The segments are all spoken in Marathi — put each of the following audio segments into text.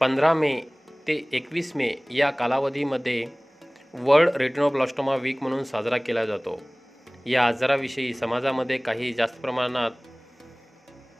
पंधरा मे ते एकवीस मे या कालावधीमध्ये वर्ल्ड रेटिनोब्लास्टोमा वीक म्हणून साजरा केला जातो. या आजाराविषयी समाजामध्ये काही जास्त प्रमाणात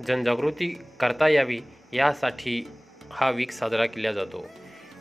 जनजागृती करता यावी यासाठी हा वीक साजरा केला जातो.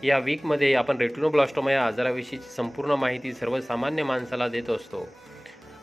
या वीकमध्ये आपण रेटिनोब्लास्टोमा या आजाराविषयीची संपूर्ण माहिती सर्वसामान्य माणसाला देत असतो.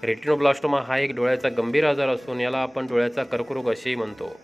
रेटिनोब्लास्टोमा हा एक डोळ्याचा गंभीर आजार असून याला आपण डोळ्याचा कर्करोग असेही म्हणतो.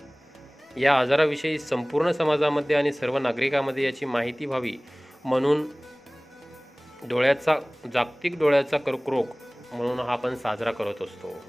या आजाराविषयी संपूर्ण समाजामध्ये आणि सर्व नागरिकांमध्ये याची माहिती व्हावी म्हणून डोळ्याचा जागतिक डोळ्याचा कर्करोग म्हणून हा आपण साजरा करत असतो.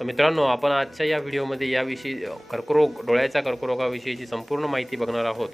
तर मित्रांनो आपण आजच्या या व्हिडिओमध्ये याविषयी कर्करोग डोळ्याच्या कर्करोगाविषयीची संपूर्ण माहिती बघणार आहोत.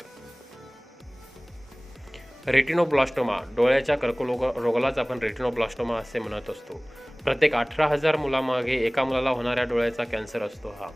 रेटिनोब्लास्टोमा डोळ्याच्या कर्करोग रोगालाच आपण रेटिनोब्लास्टोमा असे म्हणत असतो. प्रत्येक अठरा हजार मुलामागे एका मुलाला होणाऱ्या डोळ्याचा कॅन्सर असतो हा.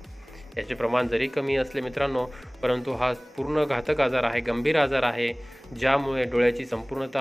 याचे प्रमाण जरी कमी असले मित्रांनो परंतु हा पूर्ण घातक आजार आहे गंभीर आजार आहे ज्यामुळे डोळ्याची संपूर्णत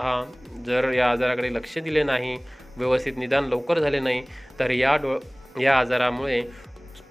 जर या आजाराकडे लक्ष दिले नाही व्यवस्थित निदान लवकर झाले नाही तर या डो या आजारामुळे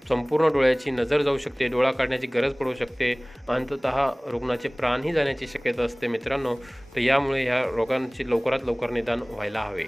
संपूर्ण डोळ्याची नजर जाऊ शकते डोळा काढण्याची गरज पडू शकते अंतत रुग्णाचे प्राणही जाण्याची शक्यता असते मित्रांनो तर यामुळे ह्या रोगांचे लवकरात लवकर निदान व्हायला हवे.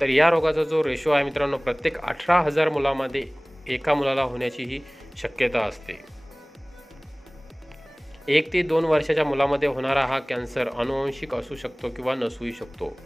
तर या रोगाचा जो रेशो आहे मित्रांनो प्रत्येक अठरा हजार मुलामध्ये एका मुलाला होण्याची ही शक्यता असते. एक ते दोन वर्षाच्या मुलामध्ये होणारा हा कॅन्सर अनुवंशिक असू शकतो किंवा नसूही शकतो.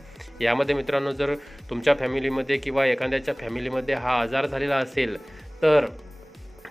यामध्ये मित्रांनो जर तुमच्या फॅमिलीमध्ये किंवा एखाद्याच्या फॅमिलीमध्ये हा आजार झालेला असेल तर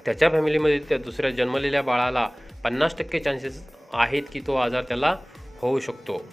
त्याच्या फॅमिलीमध्ये त्या दुसऱ्या जन्मलेल्या बाळाला पन्नास टक्के चान्सेस आहेत की तो आजार त्याला होऊ शकतो.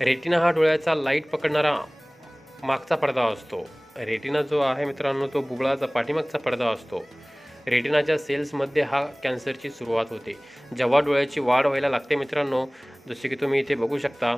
रेटिना हा डोळ्याचा लाइट पकडणारा मागचा पडदा असतो. रेटिना जो आहे मित्रांनो तो बुबळाचा पाठीमागचा पडदा असतो. रेटिनाच्या सेल्समध्ये हा कॅन्सरची सुरुवात होते. जेव्हा डोळ्याची वाढ व्हायला लागते मित्रांनो जसे की तुम्ही इथे बघू शकता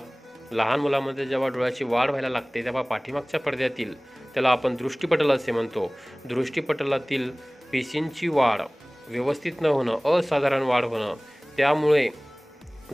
लहान मुलामध्ये जेव्हा डोळ्याची वाढ व्हायला लागते तेव्हा पाठीमागच्या पडद्यातील त्याला आपण दृष्टीपटल असे म्हणतो. दृष्टीपटलातील पेशींची वाढ व्यवस्थित न होणं असाधारण वाढ होणं त्यामुळे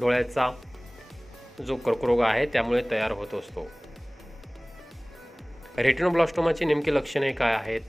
डोळ्याचा जो कर्करोग आहे त्यामुळे तयार होत असतो. रेटिनोब्लास्टोमाची नेमकी लक्षणे काय आहेत?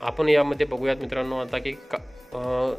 आपण यामध्ये बघूयात मित्रांनो आता की का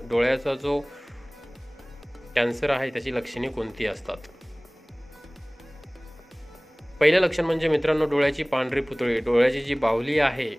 डोळ्याचा जो कॅन्सर आहे त्याची लक्षणे कोणती असतात? पहिलं लक्षण म्हणजे मित्रांनो डोळ्याची पांढरी पुतळी. डोळ्याची जी बाहुली आहे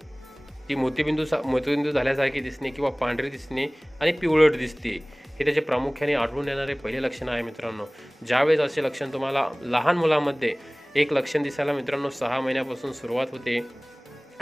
ती मोतीबिंदू सा मोतीबिंदू झाल्यासारखी दिसणे किंवा पांढरी दिसणे आणि पिवळट दिसते हे त्याचे प्रामुख्याने आढळून येणारे पहिले लक्षण आहे मित्रांनो. ज्यावेळेस असे लक्षण तुम्हाला लहान मुलामध्ये एक लक्षण दिसायला मित्रांनो सहा महिन्यापासून सुरुवात होते.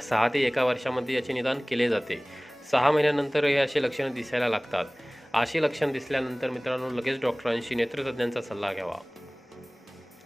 सहा ते एका वर्षामध्ये याचे निदान केले जाते. सहा महिन्यानंतर हे असे लक्षणं दिसायला लागतात. अशी लक्षण दिसल्यानंतर मित्रांनो लगेच डॉक्टरांशी नेत्रतज्ञांचा सल्ला घ्यावा.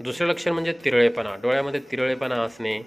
दुसरं लक्षण म्हणजे तिरळेपणा. डोळ्यामध्ये तिरळेपणा असणे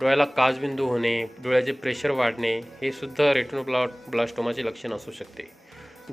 डोळ्याला काचबिंदू होणे डोळ्याचे प्रेशर वाढणे हे सुद्धा रेटिनोब्ला ब्लास्टोमाचे लक्षण असू शकते.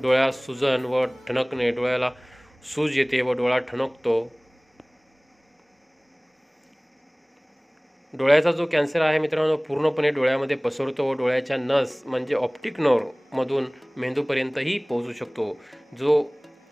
डोळ्यात सुजन व ठणकणे डोळ्याला सूज येते व डोळा ठणकतो. डोळ्याचा जो कॅन्सर आहे मित्रांनो पूर्णपणे डोळ्यामध्ये पसरतो व डोळ्याच्या नस म्हणजे ऑप्टिक नोरमधून मेंदूपर्यंतही पोहोचू शकतो. जो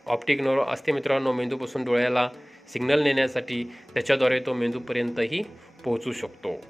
ऑप्टिक नोर असते मित्रांनो मेंदूपासून डोळ्याला सिग्नल नेण्यासाठी त्याच्याद्वारे तो मेंदूपर्यंतही पोहोचू शकतो.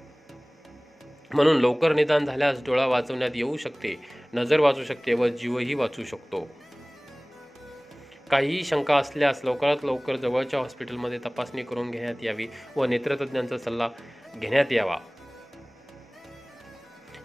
म्हणून लवकर निदान झाल्यास डोळा वाचवण्यात येऊ शकते नजर वाचू शकते व जीवही वाचू शकतो. काहीही शंका असल्यास लवकरात लवकर जवळच्या हॉस्पिटलमध्ये तपासणी करून घेण्यात यावी व नेत्रतज्ञांचा सल्ला घेण्यात यावा.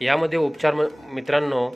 यामध्ये उपचार मित्रांनो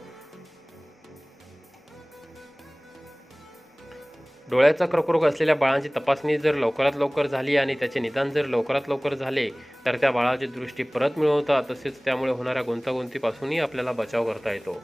डोळ्याचा कर्करोग असलेल्या बाळांची तपासणी जर लवकरात लवकर झाली आणि त्याचे निदान जर लवकरात लवकर झाले तर त्या बाळाची दृष्टी परत मिळवता तसेच त्यामुळे होणाऱ्या गुंतागुंतीपासूनही आपल्याला बचाव करता येतो.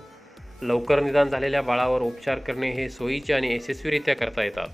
लवकर निदान झालेल्या बाळावर उपचार करणे हे सोयीचे आणि यशस्वीरित्या करता येतात.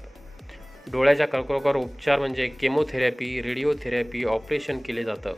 डोळ्याच्या कर्करोगावर उपचार म्हणजे केमोथेरपी रेडिओथेरपी ऑपरेशन केले जातं.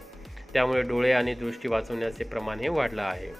त्यामुळे डोळे आणि दृष्टी वाचवण्याचे प्रमाण हे वाढलं आहे.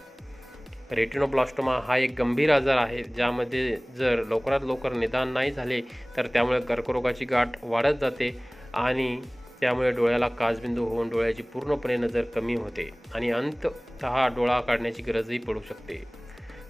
रेटिनोब्लास्टोमा हा एक गंभीर आजार आहे ज्यामध्ये जर लवकरात लवकर निदान नाही झाले तर त्यामुळे कर्करोगाची गाठ वाढत जाते आणि त्यामुळे डोळ्याला काचबिंदू होऊन डोळ्याची पूर्णपणे नजर कमी होते आणि अंततः डोळा काढण्याची गरजही पडू शकते.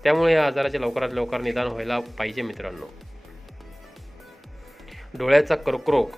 त्यामुळे या आजाराचे लवकरात लवकर निदान व्हायला पाहिजे मित्रांनो. डोळ्याचा कर्करोग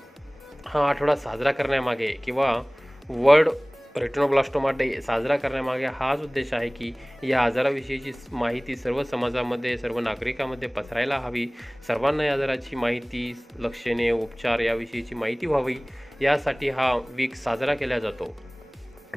हा आठवडा साजरा करण्यामागे किंवा वर्ल्ड रेटिनोब्लास्टोमा डे साजरा करण्यामागे हाच उद्देश आहे की या आजाराविषयीची माहिती सर्व समाजामध्ये सर्व नागरिकांमध्ये पसरायला हवी. सर्वांना या आजाराची माहिती लक्षणे उपचार याविषयीची माहिती व्हावी. यासाठी हा वीक साजरा केला जातो.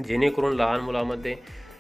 जेणेकरून लहान मुलामध्ये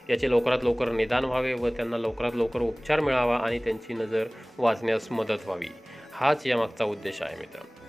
याचे लवकरात लवकर निदान व्हावे व त्यांना लवकरात लवकर उपचार मिळावा आणि त्यांची नजर वाचण्यास मदत व्हावी. हाच यामागचा उद्देश आहे मित्रांनो.